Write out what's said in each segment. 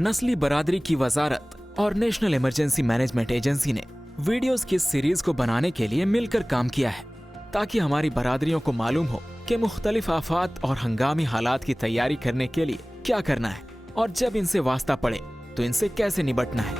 नस्ली बरादरी की वजारत और नेशनल इमरजेंसी मैनेजमेंट एजेंसी ने वीडियोस की सीरीज़ को बनाने के लिए मिलकर काम किया है, ताकि हमारी बरादरियों को मालूम हो कि मुख्तलिफ़ आफात और हंगामी हालात की तैयारी करने के लिए क्या करना है और जब इनसे वास्ता पड़े तो इनसे कैसे निपटना है।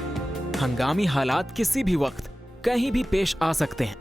हंगामी हालात किसी भी वक्त कहीं भी पेश आ सकते हैं।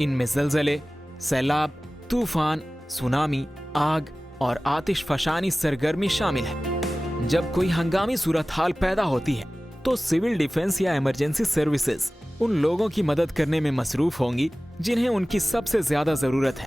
इनमें जलजले, सैलाब, तूफ़ान, सुनामी, आग और आतिश फशानी सरगर्मी शामिल है। जब कोई हंगामी सूरत हाल पैदा होती है तो सिविल डिफेंस या इमरजेंसी सर्विसेज़ उन लोगों की मदद करने में मसरूफ होंगी जिन्हें उनकी सबसे ज़्यादा ज़रूरत है।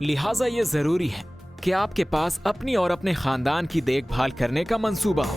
लिहाजा ये ज़रूरी है कि आपके पास अपनी और अपने खानदान की देखभाल करने का मंसूबा हो।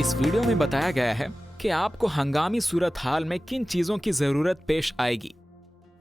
इस वीडियो में बताया गया है कि आपको हंगामी सूरत हाल में किन चीज़ों की ज़रूरत पेश आएगी।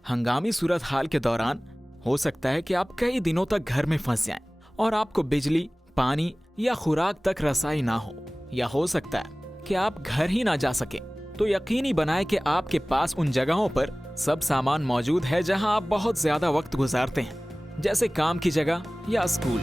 हंगामी सूरत हाल के दौरान हो सकता है कि आप कई दिनों तक घर में फंस जाएँ और आपको बिजली पानी या खुराक तक रसाई ना हो, या हो सकता है कि आप घर ही ना जा सके। तो यकीनी बनाए कि आपके पास उन जगहों पर सब सामान मौजूद है जहाँ आप बहुत ज़्यादा वक्त गुजारते हैं, जैसे काम की जगह या स्कूल।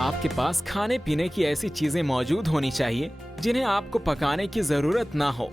आपके पास खाने पीने की ऐसी चीज़ें मौजूद होनी चाहिए, जिन्हें आपको पकाने की ज़रूरत ना हो।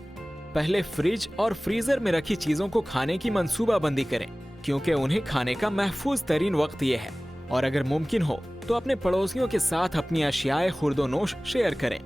पहले फ्रिज और फ्रीजर में रखी चीज़ों को खाने की मंसूबा बंदी करें, क्योंकि उन्हें खाने का महफूज तरीन वक्त ये है। और अगर मुमकिन हो तो अपने पड़ोसियों के साथ अपनी अशियाए खुर्दोनोश शेयर करें।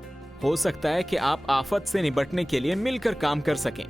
हो सकता है कि आप आफत से निपटने के लिए मिलकर काम कर सकें।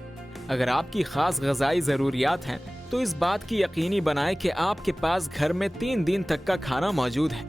अगर आपकी खास गजाई जरूरियात हैं तो इस बात की यकीनी बनाएँ कि आपके पास घर में तीन दिन तक का खाना मौजूद है।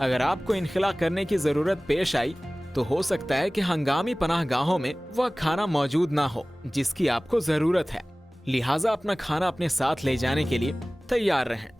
अगर आपको इनखला करने की ज़रूरत पेश आई तो हो सकता है कि हंगामी पनाह गाहों में वह खाना मौजूद ना हो, जिसकी आपको ज़रूरत है। लिहाजा अपना खाना अपने साथ ले जाने के लिए तैयार रहें।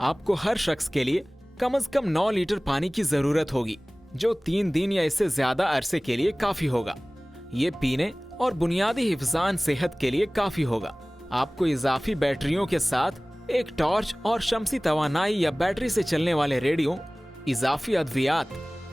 आपको हर शख्स के लिए कम अज कम नौ लीटर पानी की ज़रूरत होगी, जो तीन दिन या इससे ज़्यादा अरसे के लिए काफ़ी होगा। ये पीने और बुनियादी हिफजान सेहत के लिए काफ़ी होगा। आपको इजाफी बैटरियों के साथ एक टॉर्च और शमसी तवानाई या बैटरी से चलने वाले रेडियो, इजाफी अद्वियात,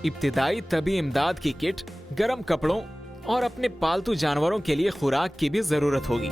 इब्तदाई तबी इमदाद की किट, गर्म कपड़ों और अपने पालतू जानवरों के लिए खुराक की भी ज़रूरत होगी।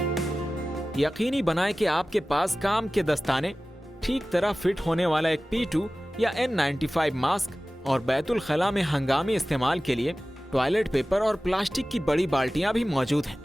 यकीनी बनाएँ कि आपके पास काम के दस्ताने, ठीक तरह फिट होने वाला एक पी टू या एन नाइन्टी फाइव मास्क और बैतुल खला में हंगामी इस्तेमाल के लिए टॉयलेट पेपर और प्लास्टिक की बड़ी बाल्टियाँ भी मौजूद हैं।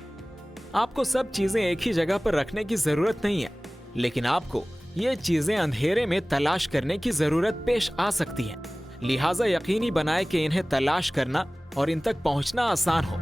आपको सब चीज़ें एक ही जगह पर रखने की ज़रूरत नहीं है, लेकिन आपको ये चीज़ें अंधेरे में तलाश करने की ज़रूरत पेश आ सकती है लिहाजा यकीनी बनाए कि इन्हें तलाश करना और इन तक पहुँचना आसान हो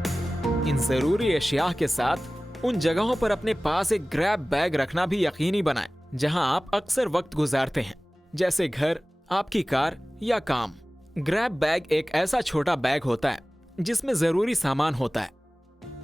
इन ज़रूरी अशिया के साथ उन जगहों पर अपने पास एक ग्रैब बैग रखना भी यकीनी बनाए, जहाँ आप अक्सर वक्त गुजारते हैं, जैसे घर आपकी कार या काम। ग्रैब बैग एक ऐसा छोटा बैग होता है, जिसमें ज़रूरी सामान होता है।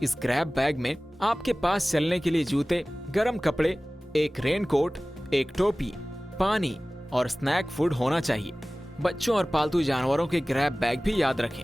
इस ग्रैब बैग में आपके पास चलने के लिए जूते, गर्म कपड़े, एक रेनकोट एक टोपी, पानी और स्नैक फ़ूड होना चाहिए। बच्चों और पालतू जानवरों के ग्रैब बैग भी याद रखें।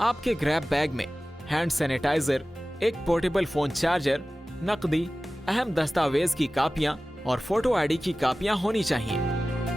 आपके ग्रैब बैग में हैंड सैनिटाइजर एक पोर्टेबल फ़ोन चार्जर नकदी, अहम दस्तावेज़ की कापियाँ और फ़ोटो आईडी की कापियाँ होनी चाहिए।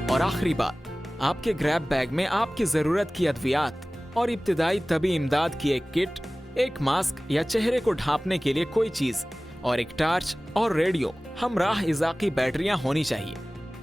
और आखिरी बात आपके ग्रैब बैग में आपकी ज़रूरत की अद्वियात और इब्तदाई तबी इमदाद की एक किट, एक मास्क या चेहरे को ढांपने के लिए कोई चीज़ और एक टार्च और रेडियो हम राह इजाकी बैटरियाँ होनी चाहिए।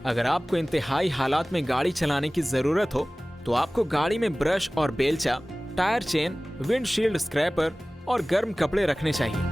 अगर आपको इंतहाई हालात में गाड़ी चलाने की ज़रूरत हो तो आपको गाड़ी में ब्रश और बेलचा, टायर चेन विंडशील्ड स्क्रैपर और गर्म कपड़े रखने चाहिए।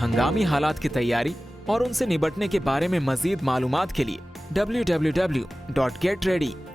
हंगामी हालात की तैयारी और उनसे निपटने के बारे में मजीद मालूम के लिए www.getready.govt.nz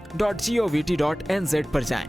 पर जाएँ।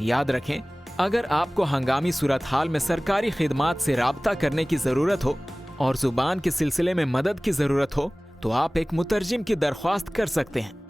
याद रखें, अगर आपको हंगामी सूरत हाल में सरकारी खिदमात से रबता करने की ज़रूरत हो और ज़ुबान के सिलसिले में मदद की ज़रूरत हो तो आप एक मुतरजिम की दरख्वास्त कर सकते हैं